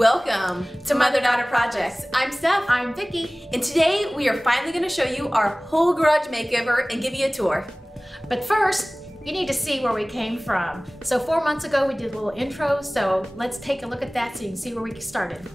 Welcome to Mother Daughter Projects. I'm Steph. I'm Vicki. And today we are finally going to show you our whole garage makeover and give you a tour. But first, you need to see where we came from. So four months ago we did a little intro, so let's take a look at that so you can see where we started.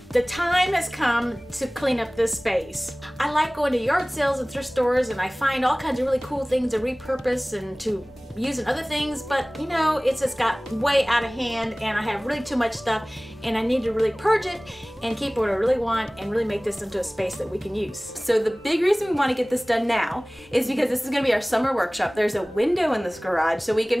The time has come to clean up this space. I like going to yard sales and thrift stores and I find all kinds of really cool things to repurpose and to using other things, but you know, it's just got way out of hand and I have really too much stuff and I need to really purge it and keep what I really want and really make this into a space that we can use. So the big reason we want to get this done now is because this is going to be our summer workshop. There's a window in this garage so we can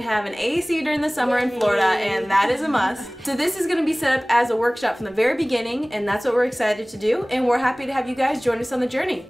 have an AC during the summer in Florida and that is a must. So this is going to be set up as a workshop from the very beginning and that's what we're excited to do and we're happy to have you guys join us on the journey.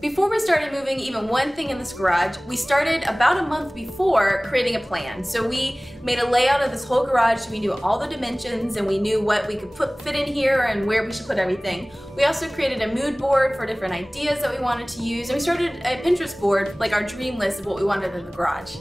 Before we started moving even one thing in this garage, we started about a month before creating a plan. So we made a layout of this whole garage so we knew all the dimensions and we knew what we could put fit in here and where we should put everything. We also created a mood board for different ideas that we wanted to use and we started a Pinterest board, like our dream list of what we wanted in the garage.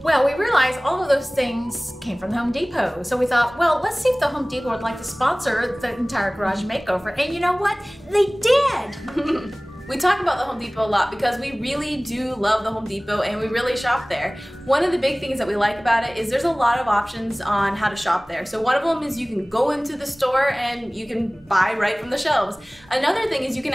Well, we realized all of those things came from the Home Depot. So we thought, well, let's see if the Home Depot would like to sponsor the entire garage makeover. And you know what? They did! We talk about the Home Depot a lot because we really do love the Home Depot and we really shop there. One of the big things that we like about it is there's a lot of options on how to shop there. So one of them is you can go into the store and you can buy right from the shelves. Another thing is you can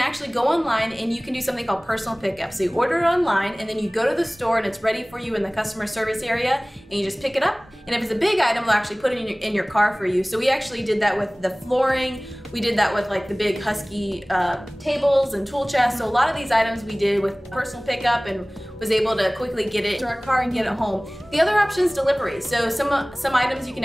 actually go online and you can do something called personal pickup. So you order it online and then you go to the store and it's ready for you in the customer service area and you just pick it up. And if it's a big item, they'll actually put it in your, in your car for you. So we actually did that with the flooring. We did that with like the big Husky uh, tables and tool chests. So a lot of these items we did with personal pickup and was able to quickly get it to our car and get it home. The other option is delivery. So some, some items you can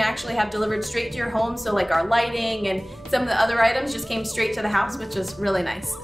actually have delivered straight to your home. So like our lighting and some of the other items just came straight to the house, which was really nice.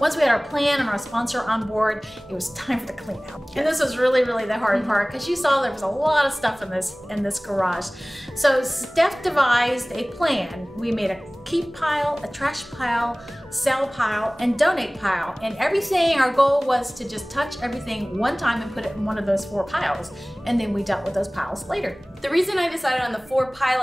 Once we had our plan and our sponsor on board, it was time for the clean out. And this was really, really the hard part because you saw there was a lot of stuff in this in this garage. So Steph devised a plan. We made a keep pile, a trash pile, sell pile, and donate pile. And everything, our goal was to just touch everything one time and put it in one of those four piles. And then we dealt with those piles later. The reason I decided on the four pile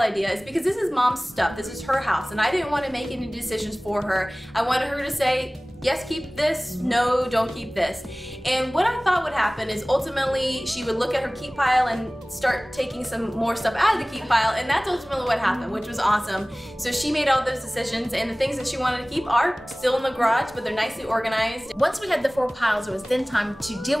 idea is because this is mom's stuff. This is her house and I didn't want to make any decisions for her. I wanted her to say, yes, keep this, no, don't keep this. And what I thought would happen is ultimately she would look at her keep pile and start taking some more stuff out of the keep pile, and that's ultimately what happened, which was awesome. So she made all those decisions, and the things that she wanted to keep are still in the garage, but they're nicely organized. Once we had the four piles, it was then time to deal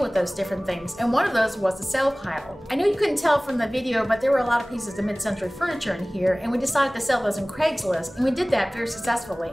with those different things, and one of those was the sell pile. I know you couldn't tell from the video, but there were a lot of pieces of mid-century furniture in here, and we decided to sell those in Craigslist, and we did that very successfully.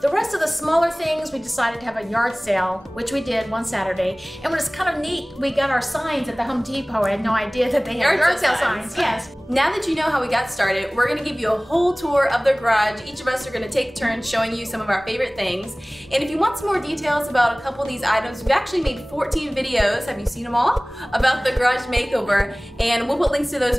The rest of the smaller things we decided decided to have a yard sale, which we did one Saturday. And it was kind of neat. We got our signs at the Home Depot. I had no idea that they had yard, yard sale signs. signs. Yes. Now that you know how we got started, we're gonna give you a whole tour of the garage. Each of us are gonna take turns showing you some of our favorite things. And if you want some more details about a couple of these items, we've actually made 14 videos, have you seen them all? About the garage makeover. And we'll put links to those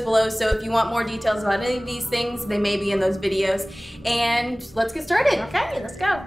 below, so if you want more details about any of these things, they may be in those videos. And let's get started. Okay, let's go.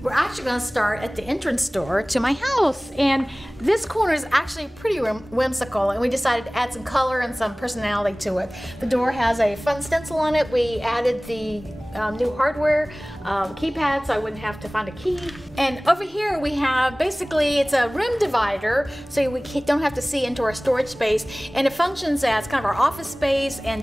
We're actually going to start at the entrance door to my house. And this corner is actually pretty whimsical and we decided to add some color and some personality to it. The door has a fun stencil on it. We added the um, new hardware um, keypad so I wouldn't have to find a key. And over here we have basically it's a room divider so we don't have to see into our storage space and it functions as kind of our office space and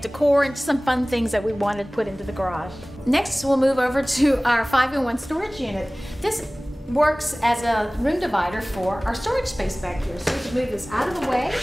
decor and some fun things that we wanted to put into the garage. Next we'll move over to our 5-in-1 storage unit. This works as a room divider for our storage space back here. So we can move this out of the way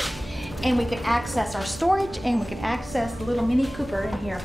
and we can access our storage and we can access the little Mini Cooper in here.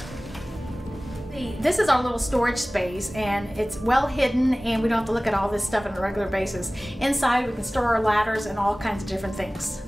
This is our little storage space and it's well hidden and we don't have to look at all this stuff on a regular basis. Inside we can store our ladders and all kinds of different things.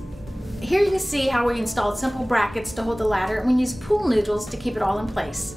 Here you can see how we installed simple brackets to hold the ladder and we use pool noodles to keep it all in place.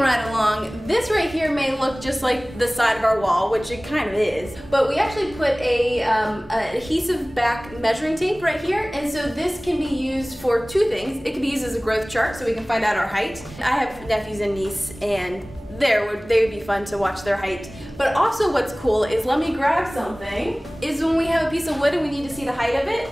Right along, this right here may look just like the side of our wall, which it kind of is, but we actually put a, um, a adhesive back measuring tape right here, and so this can be used for two things. It can be used as a growth chart so we can find out our height. I have nephews and niece, and there would they would be fun to watch their height. But also what's cool is let me grab something, is when we have a piece of wood and we need to see the height of it,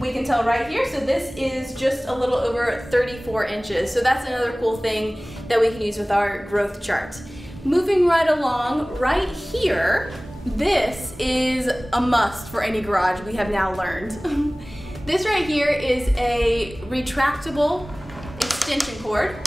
we can tell right here. So this is just a little over 34 inches. So that's another cool thing that we can use with our growth chart. Moving right along, right here, this is a must for any garage we have now learned. this right here is a retractable extension cord.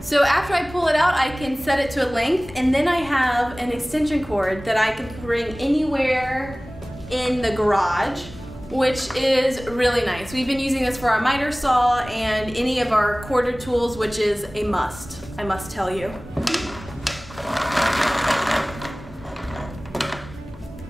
So after I pull it out, I can set it to a length and then I have an extension cord that I can bring anywhere in the garage which is really nice. We've been using this for our miter saw and any of our quarter tools, which is a must, I must tell you.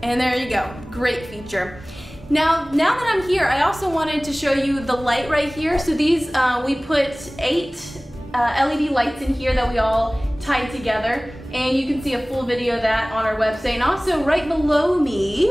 And there you go, great feature. Now, now that I'm here, I also wanted to show you the light right here. So these, uh, we put eight uh, LED lights in here that we all tied together. And you can see a full video of that on our website. And also right below me,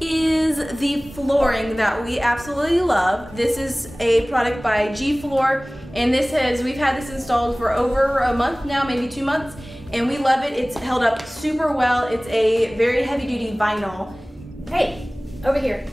is the flooring that we absolutely love. This is a product by G Floor and this has, we've had this installed for over a month now, maybe two months, and we love it. It's held up super well. It's a very heavy duty vinyl. Hey, over here.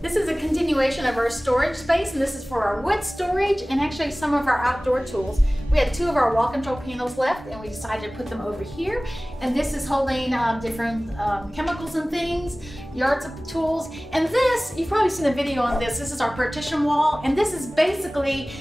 This is a continuation of our storage space, and this is for our wood storage and actually some of our outdoor tools. We had two of our wall control panels left, and we decided to put them over here. And this is holding um, different um, chemicals and things, yards of tools. And this, you've probably seen a video on this. This is our partition wall, and this is basically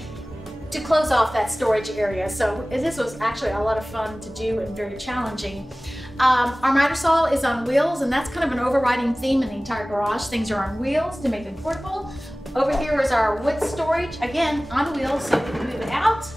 to close off that storage area. So this was actually a lot of fun to do and very challenging. Um, our miter saw is on wheels and that's kind of an overriding theme in the entire garage. Things are on wheels to make them portable. Over here is our wood storage, again on wheels so we can move it out.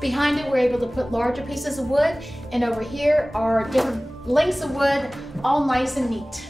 Behind it we're able to put larger pieces of wood and over here are different lengths of wood all nice and neat.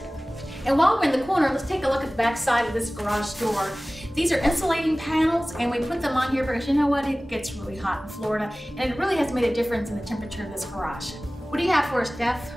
And while we're in the corner, let's take a look at the back side of this garage door. These are insulating panels and we put them on here because you know what, it gets really hot in Florida and it really has made a difference in the temperature of this garage. What do you have for us, Steph?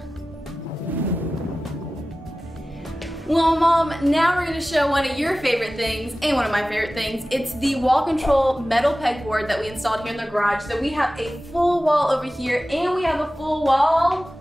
Well, Mom, now we're gonna show one of your favorite things and one of my favorite things. It's the wall control metal pegboard that we installed here in the garage. So we have a full wall over here and we have a full wall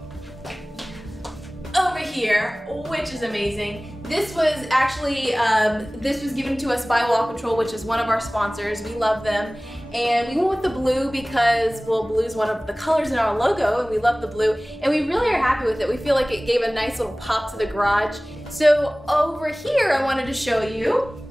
over here, which is amazing. This was actually, um, this was given to us by Wall Control, which is one of our sponsors. We love them. And we went with the blue because, well, blue is one of the colors in our logo and we love the blue. And we really are happy with it. We feel like it gave a nice little pop to the garage. So over here, I wanted to show you,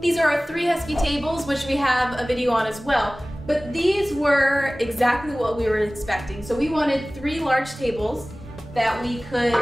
these are our three Husky tables, which we have a video on as well. But these were exactly what we were expecting. So we wanted three large tables that we could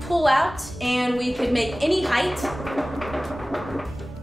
pull out and we could make any height.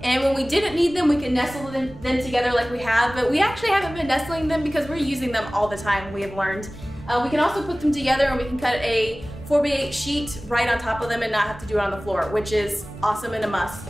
And when we didn't need them, we could nestle them, them together like we have, but we actually haven't been nestling them because we're using them all the time, we have learned. Uh, we can also put them together and we can cut a 4x8 sheet right on top of them and not have to do it on the floor, which is awesome and a must.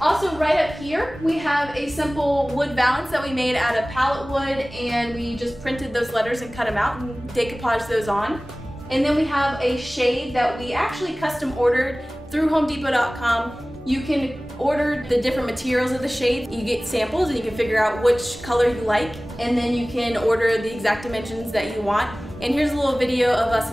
Also right up here, we have a simple wood valance that we made out of pallet wood and we just printed those letters and cut them out and decoupage those on. And then we have a shade that we actually custom ordered through homedepot.com. You can order the different materials of the shade. You get samples and you can figure out which color you like and then you can order the exact dimensions that you want. And here's a little video of us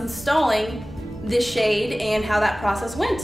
installing this shade and how that process went.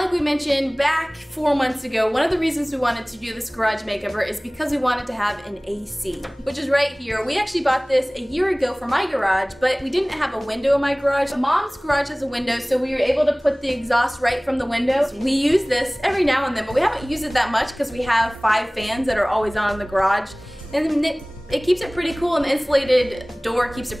Like we mentioned back four months ago, one of the reasons we wanted to do this garage makeover is because we wanted to have an AC, which is right here. We actually bought this a year ago for my garage, but we didn't have a window in my garage. Mom's garage has a window, so we were able to put the exhaust right from the window. We use this every now and then, but we haven't used it that much because we have five fans that are always on in the garage. And it, it keeps it pretty cool, and the insulated door keeps it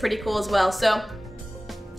pretty cool as well. So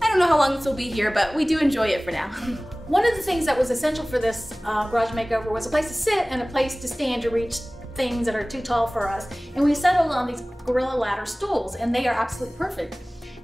I don't know how long this will be here, but we do enjoy it for now. One of the things that was essential for this uh, garage makeover was a place to sit and a place to stand to reach things that are too tall for us. And we settled on these Gorilla Ladder stools, and they are absolutely perfect.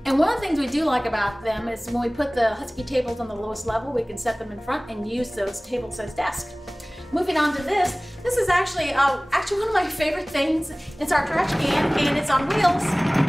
And one of the things we do like about them is when we put the Husky tables on the lowest level, we can set them in front and use those tables as desks. Moving on to this, this is actually uh, actually one of my favorite things. It's our trash can and it's on wheels.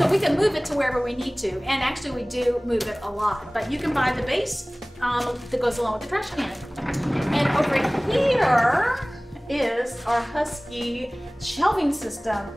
So we can move it to wherever we need to. And actually we do move it a lot. But you can buy the base um, that goes along with the trash can. And over here is our Husky shelving system.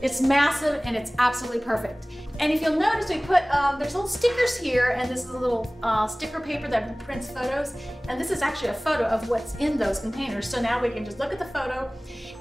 It's massive and it's absolutely perfect. And if you'll notice, we put, um, there's little stickers here, and this is a little uh, sticker paper that prints photos. And this is actually a photo of what's in those containers. So now we can just look at the photo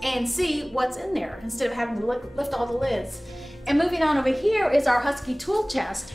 and see what's in there instead of having to look, lift all the lids. And moving on over here is our Husky tool chest.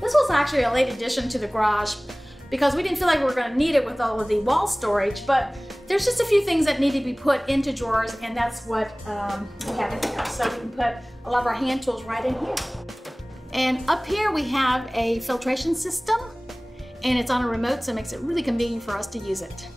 This was actually a late addition to the garage because we didn't feel like we were going to need it with all of the wall storage, but there's just a few things that need to be put into drawers and that's what um, we have in here. So we can put a lot of our hand tools right in here. And up here we have a filtration system and it's on a remote so it makes it really convenient for us to use it.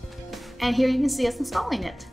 And here you can see us installing it.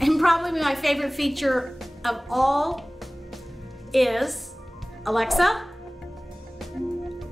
And probably my favorite feature of all is Alexa,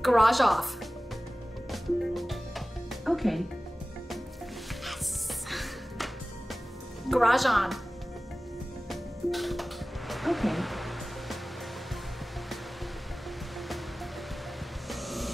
garage off. Okay. Yes. Garage on. Okay.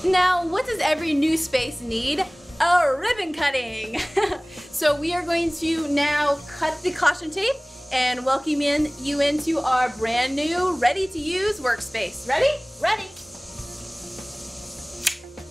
Now, what does every new space need? A ribbon cutting. so we are going to now cut the caution tape and welcome in you into our brand new, ready to use workspace. Ready? Ready?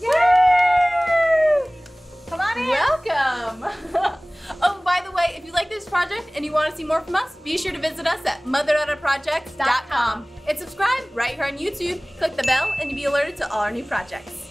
Yay! Come on in. Welcome. oh, by the way, if you like this project and you want to see more from us, be sure to visit us at motherdaughterprojects.com and subscribe right here on YouTube. Click the bell and you'll be alerted to all our new projects.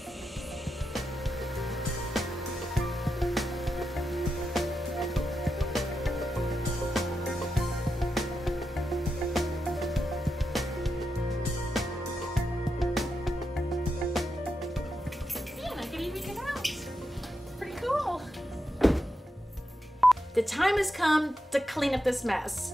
The time has come to clean up this mess.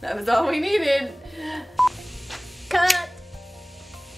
That was all we needed. Cut.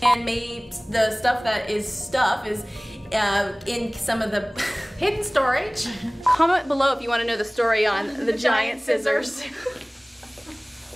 And maybe the stuff that is stuff is uh, in some of the Hidden storage. Comment below if you want to know the story on the, The giant giant scissors.